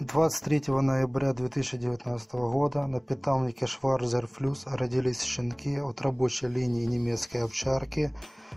23 ноября 2019 года на питомнике Шварзер Флюс родились щенки от рабочей линии немецкой овчарки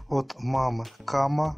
от мамы Кама,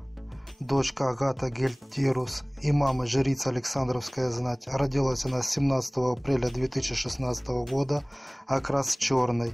дочка Агата Гельтирус и мамы жрица Александровская знать. Родилась она 17 апреля 2016 года, окрас черный.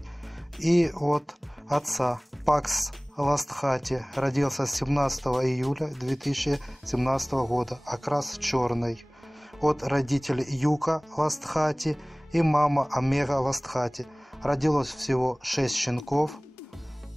И от отца Пакс Ластхати родился 17 июля 2017 года, окрас черный от родителей Юка Ластхати и мама Омега Ластхати. Родилось всего 6 щенков,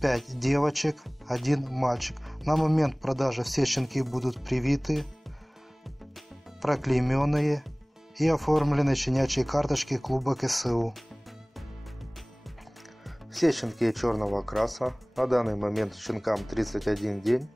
5 девочек, 1 мальчик. На момент продажи все щенки будут привиты, проклейменные и оформлены щенячьи карточки клуба КСУ. Все щенки черного окраса. На данный момент щенкам 31 день.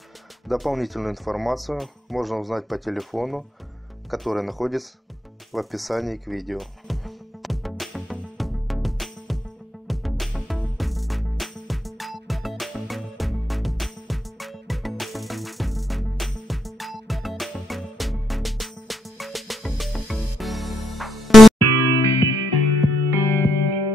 Дополнительную информацию можно узнать по телефону который находится в описании к видео